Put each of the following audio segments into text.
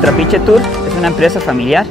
Trapiche Tour es una empresa familiar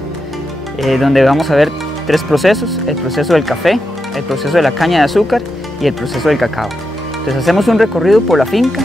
eh, donde vamos a ver tres procesos, el proceso del café, el proceso de la caña de azúcar y el proceso del cacao. Entonces hacemos un recorrido por la finca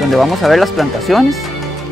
donde vamos a ver las plantaciones.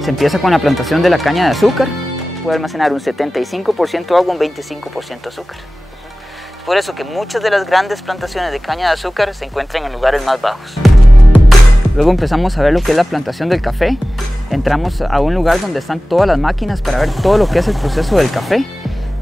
Se empieza con la plantación de la caña de azúcar. Puede almacenar un 75% agua, un 25% azúcar. Es por eso que muchas de las grandes plantaciones de caña de azúcar se encuentran en lugares más bajos. Luego empezamos a ver lo que es la plantación del café. Entramos a un lugar donde están todas las máquinas para ver todo lo que es el proceso del café.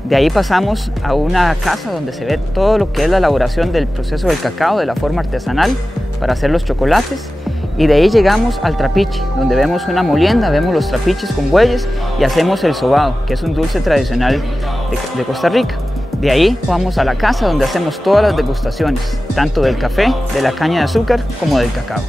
De ahí pasamos a una casa donde se ve todo lo que es la elaboración del proceso del cacao de la forma artesanal para hacer los chocolates. Y de ahí llegamos al trapiche, donde vemos una molienda, vemos los trapiches con bueyes y hacemos el sobado, que es un dulce tradicional de, de Costa Rica. De ahí vamos a la casa donde hacemos todas las degustaciones, tanto del café, de la caña de azúcar como del cacao.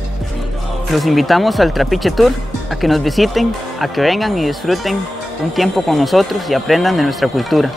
Los invitamos al Trapiche Tour, a que nos visiten, a que vengan y disfruten un tiempo con nosotros y aprendan de nuestra cultura.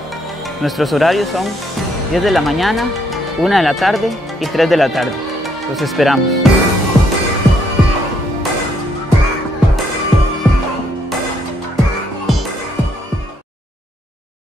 Nuestros horarios son 10 de la mañana, 1 de la tarde y 3 de la tarde. Los esperamos.